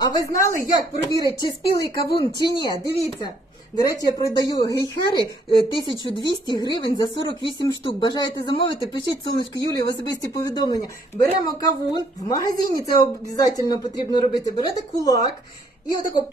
А ви знали, як провірити, чи спілий кавун, чи ні? Дивіться. До речі, я продаю гейхери е, 1200 гривень за 48 штук. Бажаєте замовити? Пишіть сонечко Юлії в особисті повідомлення. Беремо кавун. В магазині це обов'язково потрібно робити. Берете кулак і отако.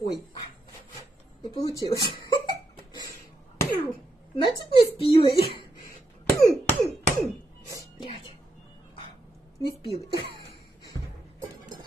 Ой, не вийшло. Значить не спілий. Не спілий.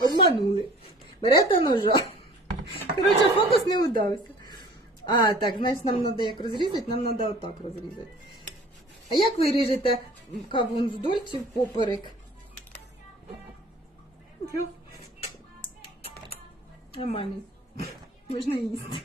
Обманули. Берете ножа. Коротше, фокус не удався. А, так, значить нам треба як розрізати, нам треба отак розрізати. А як ви ріжете кавун вдоль чи поперек? Нормально. Можна їсти.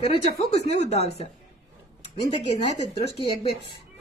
Коротше, фокус не удався. Він такий, знаєте, трошки якби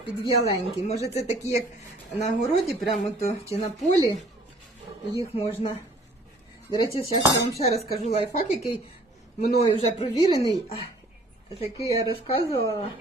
підв'яленький. Може це такі, як на городі, прямо то чи на полі. Їх можна. До речі, зараз я вам ще розкажу лайфхак, який мною вже провірений, який я розказувала.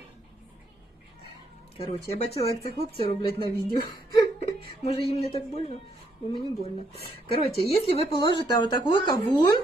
Коротше, я бачила, як це хлопці роблять на відео. Може їм не так больно, бо мені больно. Коротше, якщо ви положите отакий кавун,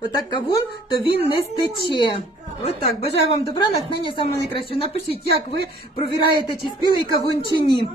отак кавун, то він не стече. Отак. Бажаю вам добра, натхнення найкраще. Напишіть, як ви провіраєте, чи спілий кавун, чи ні.